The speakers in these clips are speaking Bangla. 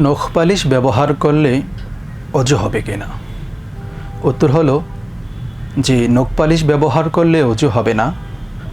নখ পালিশ ব্যবহার করলে অজু হবে কিনা? উত্তর হলো, যে নখ পালিশ ব্যবহার করলে অজু হবে না,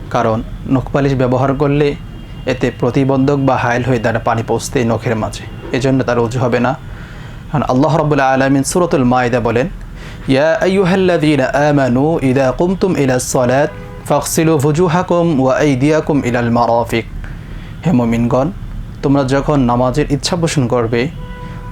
কারণ নখ পালিশ ব্যবহার করলে এতে প্রতিবন্ধক বা হাইল হয়ে দাঁড়া পানি পৌঁছতে নখের মাঝে। এজন্য তার অজু হবে না। কারণ আল্লাহ রবুল্লা আলমিন সুরতুল মায়দা বলেন, ইয়া আইয়ুহাল্লাযীনা আমানু ইদা কুমতুম ইলাস সালাত ফাগসিলু ফুজুহাকুম ওয়া আইদিয়াকুম ইলাল মারাফিক। হে তোমরা যখন নামাজের ইচ্ছা পোষণ করবে,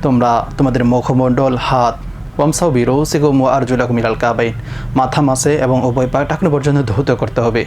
তোমরা তোমাদের মুখমণ্ডল, হাত, ওয়ামসাউ বিরো সিগুম ও আরজুলাকুম ইলাল কাবাইন, মাথা মাসে এবং উভয় পা টাকনো পর্যন্ত ধৌত করতে হবে।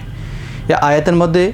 এ আয়াতের মধ্যে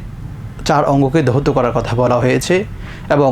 চার অঙ্গকে ধৌত করার কথা বলা হয়েছে এবং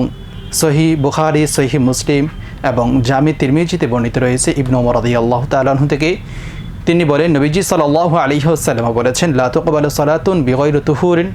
সহি বুখারি, সহি মুসলিম এবং জামি তিরমিজিতে বর্ণিত রয়েছে। ইবনু মরদি আল্লাহ তালাহু থেকে তিনি বলেন, নবীজি সাল্লাহ আলিহাসাল্লাম বলেছেন লাতুকবাল সালাতুন বিগৈর তুহুরিন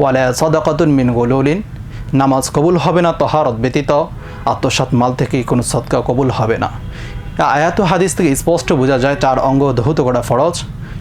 ওয়ালা সদাকাতুন মিন গোলুলিন। নামাজ কবুল হবে না, তহারত ব্যতীত আত্মসাত মাল থেকে কোনো সৎকা কবুল হবে না। আয়াত হাদিস থেকে স্পষ্ট বোঝা যায় চার অঙ্গ ধৌত করা ফরজ।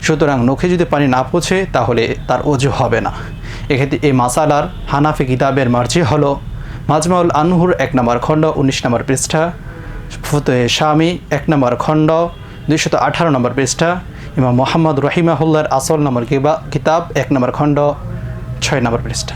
সুতরাং নখে যদি পানি না পৌঁছে তাহলে তার অজু হবে না। এক্ষেত্রে এই মাসালার হানাফি কিতাবের মার্জি হল মাজমাউল আনহুর এক নম্বর খণ্ড, উনিশ নম্বর পৃষ্ঠা ফুতে স্বামী এক নম্বর খণ্ড, দুইশত আঠারো নম্বর পৃষ্ঠা, ইমাম মোহাম্মদ রহিমাহুল্লার আসল নম্বর কিবা কিতাব এক নম্বর খণ্ড, ছয় নম্বর পৃষ্ঠা।